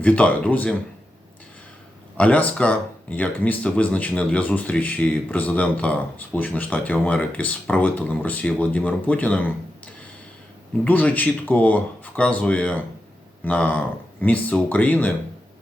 Вітаю, друзі! Аляска як місце визначене для зустрічі президента Сполучених Штатів Америки з правителем Росії Володимиром Путіним, дуже чітко вказує на місце України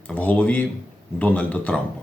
в голові Дональда Трампа.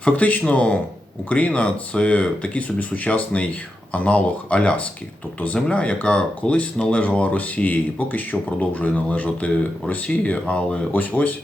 Фактично, Україна це такий собі сучасний аналог Аляски, тобто земля, яка колись належала Росії і поки що продовжує належати Росії, але ось-ось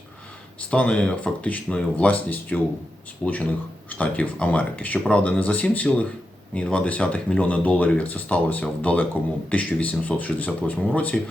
стане фактичною власністю Сполучених Штатів Америки. Щоправда, не за 7,2 мільйона доларів, як це сталося в далекому 1868 році,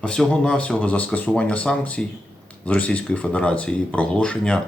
а всього-навсього за скасування санкцій з Російської Федерації і проголошення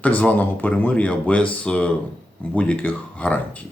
так званого перемир'я без е, будь-яких гарантій.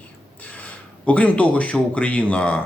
Окрім того, що Україна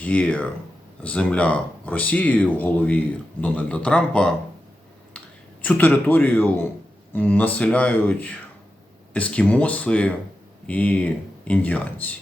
є земля Росії в голові Дональда Трампа, цю територію населяють ескімоси і індіанці.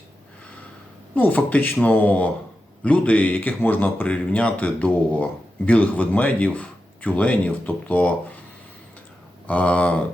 Ну, фактично, люди, яких можна прирівняти до білих ведмедів, тюленів, тобто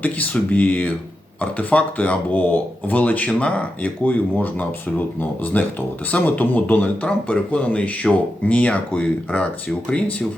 такі собі артефакти або величина, якою можна абсолютно знехтувати. Саме тому Дональд Трамп переконаний, що ніякої реакції українців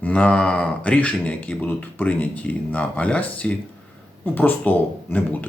на рішення, які будуть прийняті на Алясці, ну просто не буде.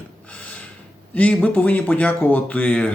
І ми повинні подякувати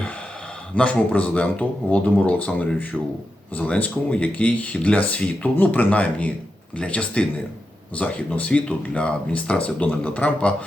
нашому президенту Володимиру Олександровичу Зеленському, який для світу, ну принаймні для частини західного світу, для адміністрації Дональда Трампа,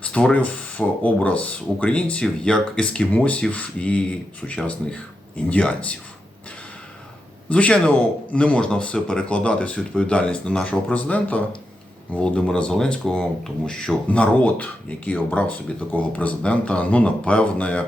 створив образ українців як ескімосів і сучасних індіанців. Звичайно, не можна все перекладати всю відповідальність на нашого президента Володимира Зеленського, тому що народ, який обрав собі такого президента, ну напевне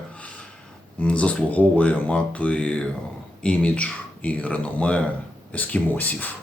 заслуговує мати імідж і реноме ескімосів.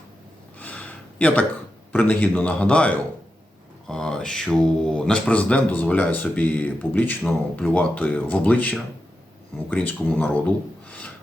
Я так принагідно нагадаю, що наш президент дозволяє собі публічно плювати в обличчя українському народу,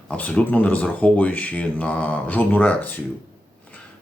абсолютно не розраховуючи на жодну реакцію,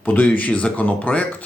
подаючи законопроект,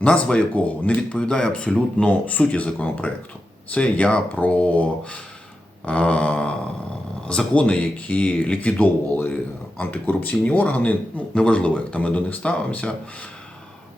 назва якого не відповідає абсолютно суті законопроекту. Це я про а, закони, які ліквідовували антикорупційні органи. Ну, неважливо, як там ми до них ставимося.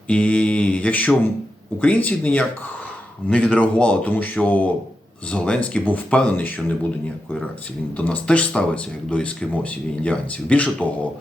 І якщо українці ніяк не відреагували, тому що Зеленський був впевнений, що не буде ніякої реакції. Він до нас теж ставиться як до ескімосів і індіанців. Більше того,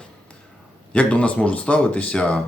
як до нас можуть ставитися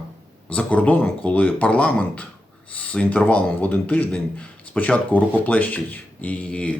за кордоном, коли парламент з інтервалом в один тиждень спочатку рукоплещить і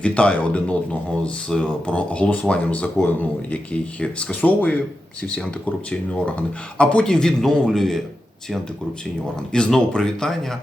вітає один одного з голосуванням закону, який скасовує ці всі антикорупційні органи, а потім відновлює ці антикорупційні органи. І знову привітання,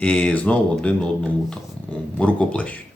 і знову один одному там рукоплещуть.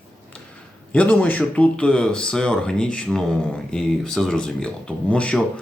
Я думаю, що тут е, все органічно і все зрозуміло. Тому що,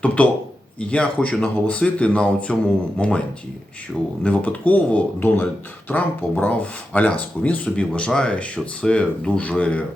тобто, я хочу наголосити на цьому моменті, що не випадково Дональд Трамп обрав Аляску. Він собі вважає, що це дуже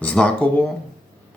знаково,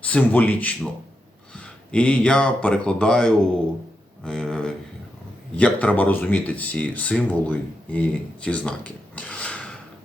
символічно. І я перекладаю, е, як треба розуміти ці символи і ці знаки.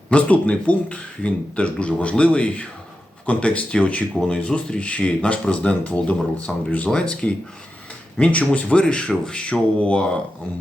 Наступний пункт, він теж дуже важливий в контексті очікуваної зустрічі. Наш президент Володимир Олександрович Зеленський він чомусь вирішив, що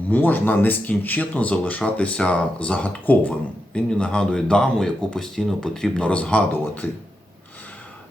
можна нескінченно залишатися загадковим. Він мені нагадує даму, яку постійно потрібно розгадувати.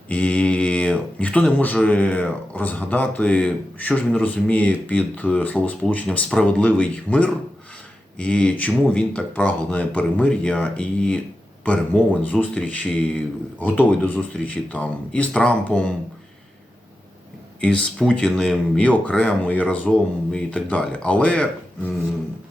І ніхто не може розгадати, що ж він розуміє під словосполученням справедливий мир, і чому він так прагне перемир'я і перемовин, зустрічі, готовий до зустрічі там і з Трампом, і з Путіним, і окремо, і разом, і так далі. Але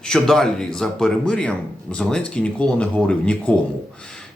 що далі за перемир'ям, Зеленський ніколи не говорив нікому.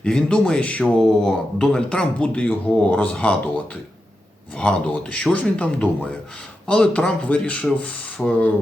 І він думає, що Дональд Трамп буде його розгадувати, вгадувати, що ж він там думає. Але Трамп вирішив е,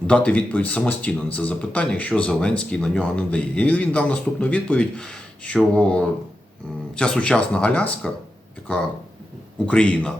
дати відповідь самостійно на це запитання, якщо Зеленський на нього не дає. І він дав наступну відповідь, що ця сучасна Аляска, яка Україна,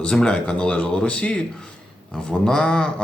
е, земля, яка належала Росії, вона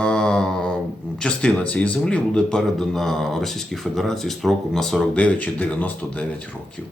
частина цієї землі буде передана Російській Федерації строком на 49 чи 99 років.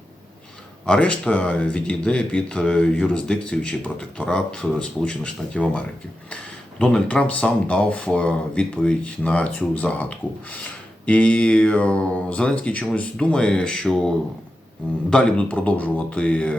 А решта відійде під е, юрисдикцію чи протекторат е, Сполучених Штатів Америки. Дональд Трамп сам дав е, відповідь на цю загадку. І Зеленський чомусь думає, що далі будуть продовжувати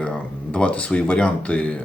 давати свої варіанти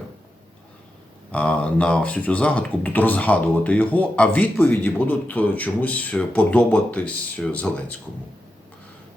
на всю цю загадку, будуть розгадувати його, а відповіді будуть е, чомусь подобатись Зеленському.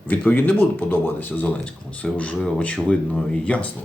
Відповіді не будуть подобатися Зеленському, це вже очевидно і ясно.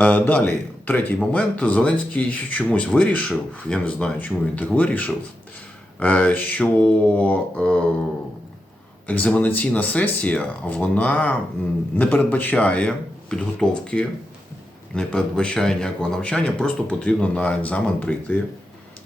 Е, Далі, третій момент. Зеленський чомусь вирішив, я не знаю, чому він так вирішив, е, що екзаменаційна сесія вона не передбачає підготовки, не передбачає ніякого навчання, просто потрібно на екзамен прийти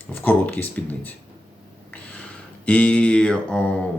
в короткій спідниці. І о,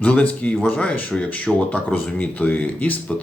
Зеленський вважає, що якщо так розуміти іспит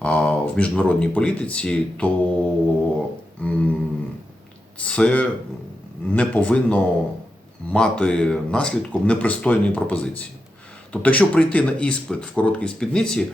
а, в міжнародній політиці, то м, це не повинно мати наслідком непристойної пропозиції. Тобто, якщо прийти на іспит в короткій спідниці,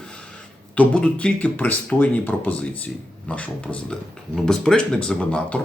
то будуть тільки пристойні пропозиції нашому президенту. Ну, безперечно, екзаменатор.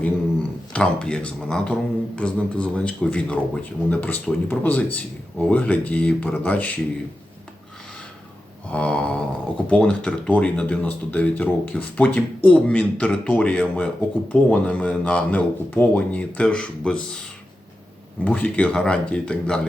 Він Трамп є екзаменатором президента Зеленського. Він робить йому непристойні пропозиції у вигляді передачі окупованих територій на 99 років. Потім обмін територіями окупованими на неокуповані, теж без будь-яких гарантій і так далі.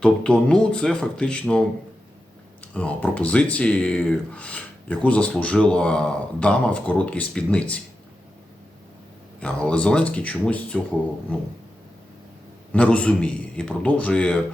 Тобто, ну, це фактично пропозиції, яку заслужила дама в короткій спідниці. Але Зеленський чомусь цього ну, не розуміє і продовжує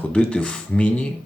ходити в міні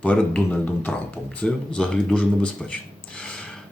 перед Дональдом Трампом. Це взагалі дуже небезпечно.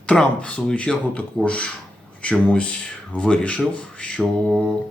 Трамп, в свою чергу, також чомусь вирішив, що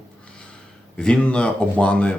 він обмане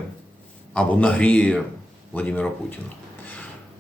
або нагріє Владимира Путіна.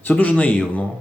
Це дуже наївно,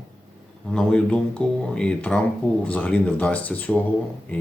на мою думку, і Трампу взагалі не вдасться цього. І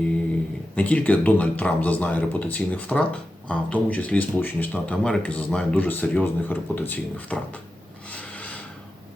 не тільки Дональд Трамп зазнає репутаційних втрат, а в тому числі Сполучені Штати Америки зазнають дуже серйозних репутаційних втрат.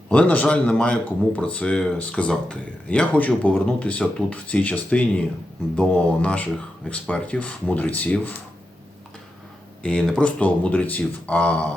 Але, на жаль, немає кому про це сказати. Я хочу повернутися тут в цій частині до наших експертів, мудреців. І не просто мудреців, а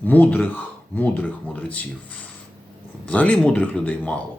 мудрих, мудрих мудреців. Взагалі мудрих людей мало.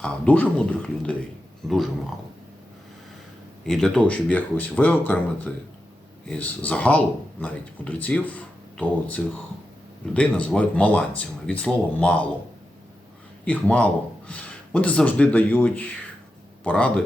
А дуже мудрих людей дуже мало. І для того, щоб якось виокремити із загалу навіть мудреців, то цих людей називають маланцями від слова мало. Їх мало. Вони завжди дають поради,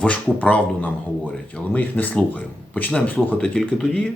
важку правду нам говорять, але ми їх не слухаємо. Починаємо слухати тільки тоді,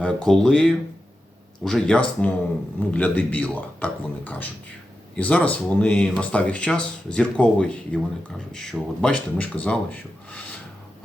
е, коли вже ясно ну, для дебіла, так вони кажуть. І зараз вони настав їх час зірковий, і вони кажуть, що от бачите, ми ж казали, що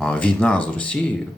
війна з Росією,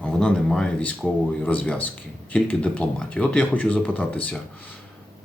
вона не має військової розв'язки, тільки дипломатія. От я хочу запитатися,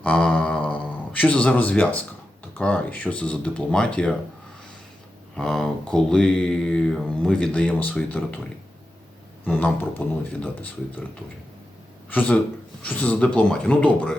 а що це за розв'язка така, і що це за дипломатія, коли ми віддаємо свої території? Ну, нам пропонують віддати свої території. Що це, що це за дипломатія? Ну добре.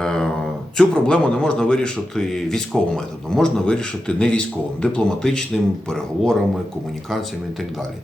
Е, Цю проблему не можна вирішити військовим методом, можна вирішити не військовим, дипломатичним, переговорами, комунікаціями і так далі.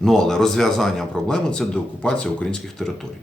Ну але розв'язання проблеми це деокупація українських територій.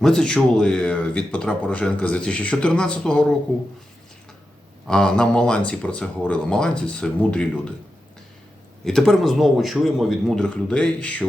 Ми це чули від Петра Порошенка з 2014 року. А нам маланці про це говорили. Маланці це мудрі люди. І тепер ми знову чуємо від мудрих людей, що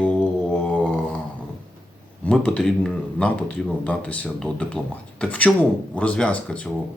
ми потрібно, нам потрібно вдатися до дипломатії. Так в чому розв'язка цього,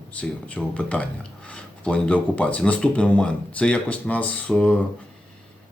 цього питання в плані деокупації? Наступний момент це якось нас е,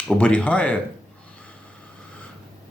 оберігає,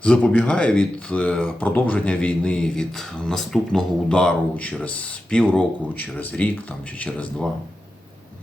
запобігає від е, продовження війни, від наступного удару через півроку, через рік там, чи через два.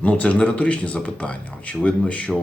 Ну, це ж не риторичні запитання. Очевидно, що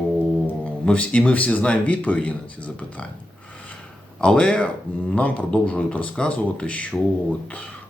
ми всі, і ми всі знаємо відповіді на ці запитання. Але нам продовжують розказувати, що от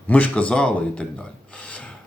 ми ж казали і так далі.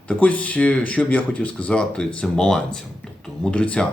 Так ось, е, що б я хотів сказати цим маланцям, тобто мудрецям,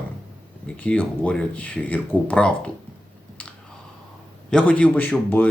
які говорять гірку правду. Я хотів би, щоб е,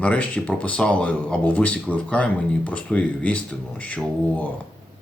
нарешті прописали або висікли в камені просту істину, що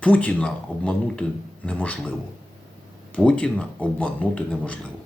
Путіна обманути неможливо. Путіна обманути неможливо.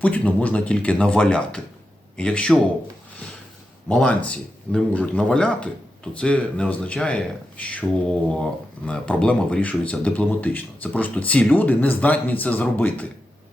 Путіну можна тільки наваляти. І якщо маланці не можуть наваляти, то це не означає, що е, проблема вирішується дипломатично. Це просто ці люди не здатні це зробити.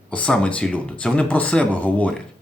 Ось саме ці люди. Це вони про себе говорять.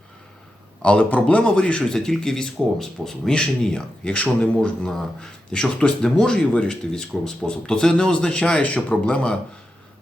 Але проблема вирішується тільки військовим способом, інше ніяк. Якщо не можна, якщо хтось не може її вирішити військовим способом, то це не означає, що проблема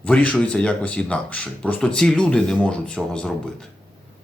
вирішується якось інакше. Просто ці люди не можуть цього зробити.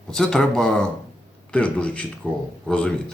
Оце треба теж дуже чітко розуміти.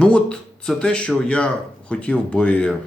Ну от це те, що я хотів би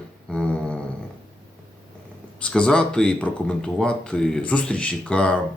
сказати і прокоментувати. Зустріч, яка е,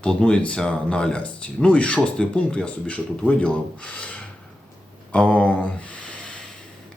планується на Алясці. Ну і шостий пункт, я собі ще тут виділив.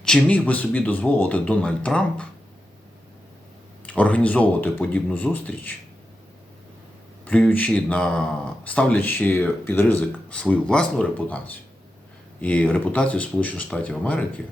Чи міг би собі дозволити Дональд Трамп організовувати подібну зустріч, плюючи на ставлячи під ризик свою власну репутацію і репутацію Сполучених Штатів Америки,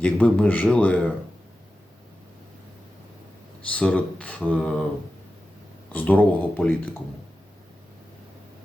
якби ми жили серед е, здорового політикуму,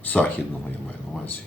західного, я маю на увазі,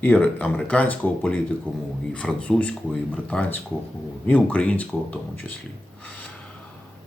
і американського політикуму, і французького, і британського, і українського в тому числі.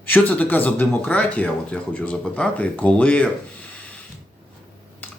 Що це така за демократія? От я хочу запитати, коли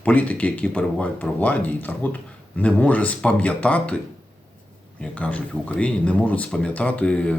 політики, які перебувають при владі, і народ не може спам'ятати, як кажуть в Україні, не можуть спам'ятати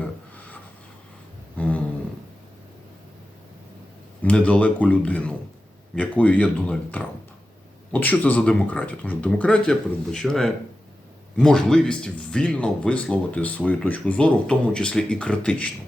недалеку людину, якою є Дональд Трамп. От що це за демократія? Тому що демократія передбачає можливість вільно висловити свою точку зору, в тому числі і критичну.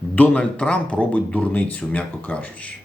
Дональд Трамп робить дурницю, м'яко кажучи.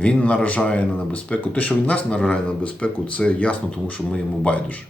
Він наражає на небезпеку. Те, що він нас наражає на небезпеку, це ясно, тому що ми йому байдуже.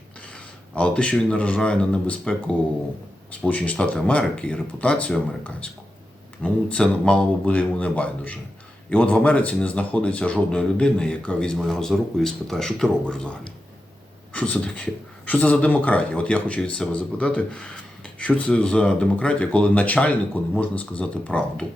Але те, що він наражає на небезпеку Сполучені Штати Америки і репутацію американську, ну це мало би йому не байдуже. І от в Америці не знаходиться жодної людини, яка візьме його за руку і спитає, що ти робиш взагалі? Що це таке? Що це за демократія? От я хочу від себе запитати, що це за демократія, коли начальнику не можна сказати правду?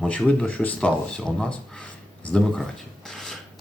Ну, очевидно, щось сталося у нас з демократією.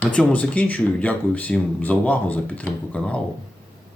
На цьому закінчую. Дякую всім за увагу, за підтримку каналу.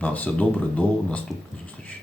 На все добре, до наступних зустрічі.